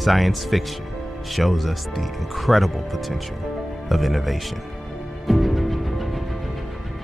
science fiction shows us the incredible potential of innovation.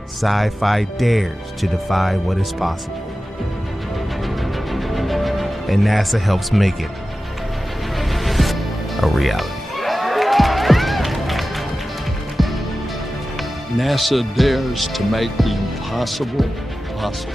Sci fi dares to defy what is possible. And NASA helps make it a reality. NASA dares to make the impossible possible.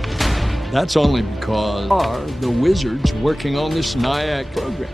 That's only because are the wizards working on this NIAC program.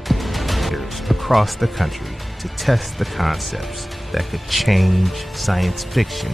Across the country to test the concepts that could change science fiction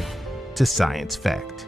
to science fact.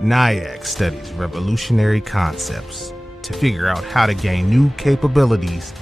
NIAC studies revolutionary concepts to figure out how to gain new capabilities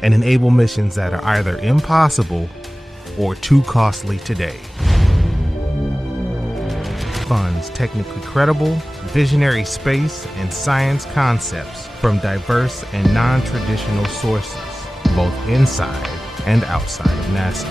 and enable missions that are either impossible or too costly today. Funds technically credible, visionary space, and science concepts from diverse and non traditional sources, both inside and outside of NASA.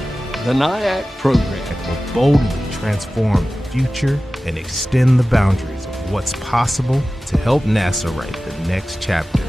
The NIAC program will boldly transform the future and extend the boundaries of what's possible to help NASA write the next chapter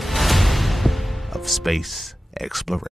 of space exploration.